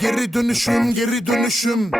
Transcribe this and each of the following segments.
Geri dönüşüm, geri dönüşüm.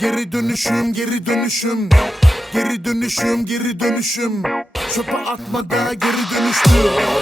Geri dönüşüm, geri dönüşüm. Geri dönüşüm, geri dönüşüm. Çöpe atma da geri dönüştü.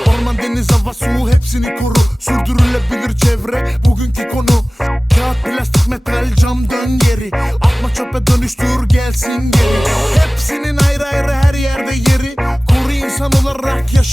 Orman, deniz, hava, su hepsini koru. Sürdürülebilir çevre bugünkü konu. Kağıt, plastik, metal, cam dön geri. Atma çöpe dönüştür gelsin geri.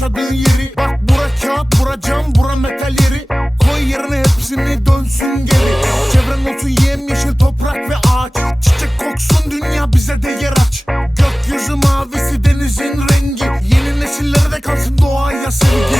yaşadığın yeri. Bak bura kağıt bura cam bura metal yeri. Koy yerine hepsini dönsün geri. Çevren olsun yemyeşil toprak ve ağaç. Çiçek koksun dünya bize de yer aç. Gökyüzü mavisi denizin rengi. Yeni nesillere de kalsın doğaya sevgi.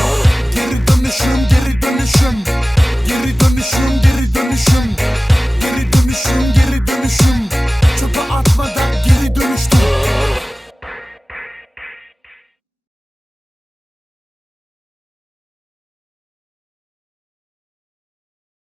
Geri dönüşüm geri dönüşüm. Geri dönüşüm geri dönüşüm.